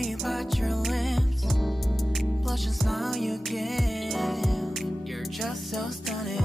Your lips, blush you. You're just so stunning.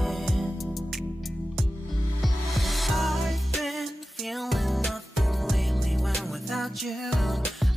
I've been feeling nothing lately when without you.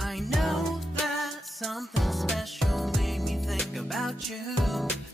I know that something special made me think about you.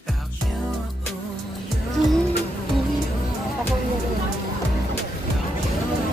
About you, you.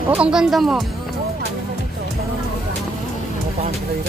Oh, ang ganda mo.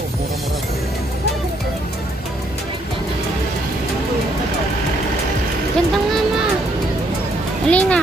Ganda nga ma. Alina.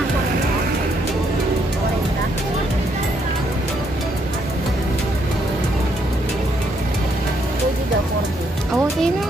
Oo, oh, sino?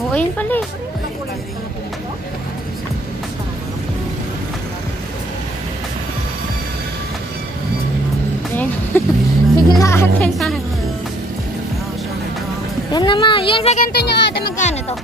Oo, ayun pala eh. Eh, Sige na ate na. Yan naman. Yung sa ganito nyo ate, magkano to?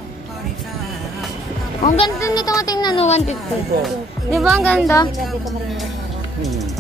Ang ganda nito nga tingnan no, 150. Di ba ang ganda?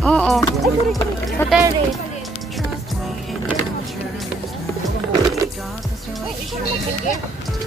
Oo. Sa terrace.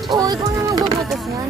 Oo, ikaw na magbubutas yan.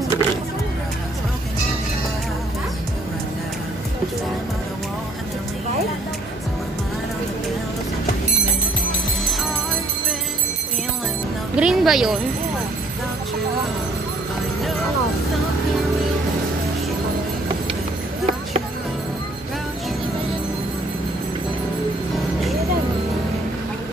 Green ba yun?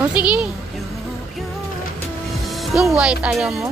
Oh, sige. Yung white ayaw mo?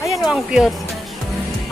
Ayan o, ang cute.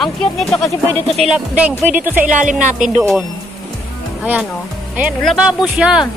Ang cute nito kasi pwede to sa ilalim, deng, pwede to sa ilalim natin doon. Ayan o. Ayan o, lababo siya.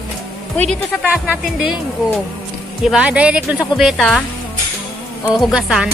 Pwede to sa taas natin ding. O. Diba? Direct dun sa kubeta. O, hugasan.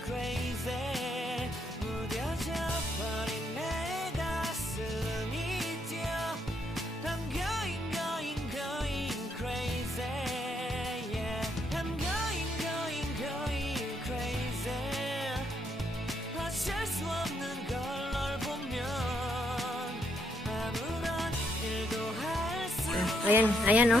Ayan, ayan o.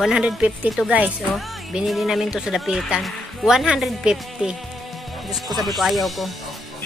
150 to guys, oh. Binili namin to sa dapitan. 150. Diyos ko, sabi ko, ayaw ko.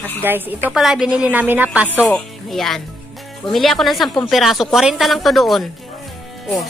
As guys, ito pala binili namin na paso. Ayan. Bumili ako ng 10 piraso. 40 lang to doon. Oh?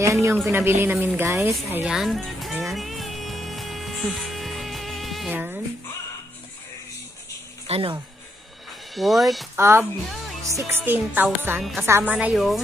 Ayan yung pinabili namin guys. Ayan. Ayan. Ayan. Ano? Worth of 16,000. Kasama na yung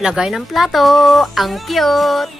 lagay ng plato. Ang cute!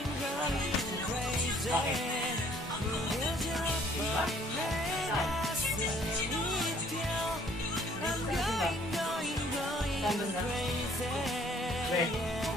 Ayan.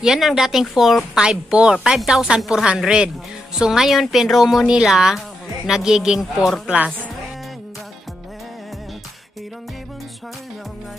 Yan ang dating 454. 5,400. So, ngayon, pinromo nila, nagiging 4 plus.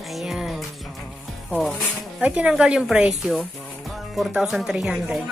Ayan. Oh. Ay, tinanggal yung presyo. 4,300.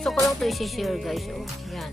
Gusto ko lang ito isi-share guys. Oh. Yan.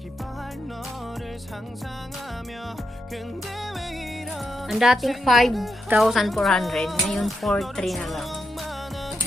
Ang dating 5,400, ngayon 4,300 na lang.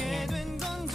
Ayan.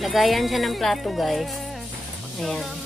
Lagayan siya ng plato guys. Ayan.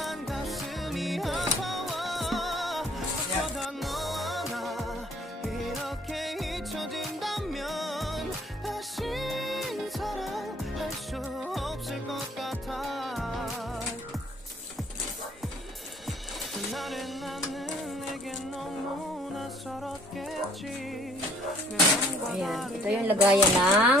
Ayan. Ito yung lagayan ng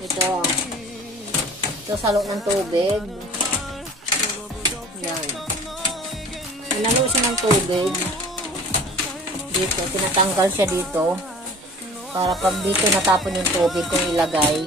ito. Ito salo ng tubig. Ayan. Inalo siya ng tubig. Dito. Tinatanggal siya dito. Para pag dito natapon yung tubig kung ilagay.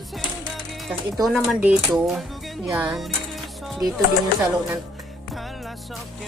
Tapos ito naman dito. Yan. Dito din yung salo ng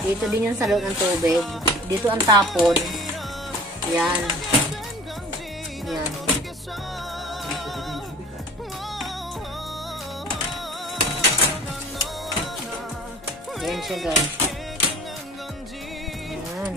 dito din yung salo ng tubig. Dito ang tapon. Yan. Yan. Yan siya guys. Yan.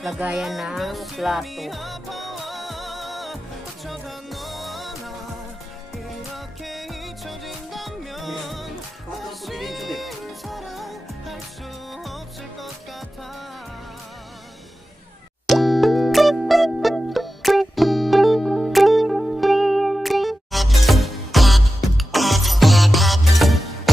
Lagayan ng plato.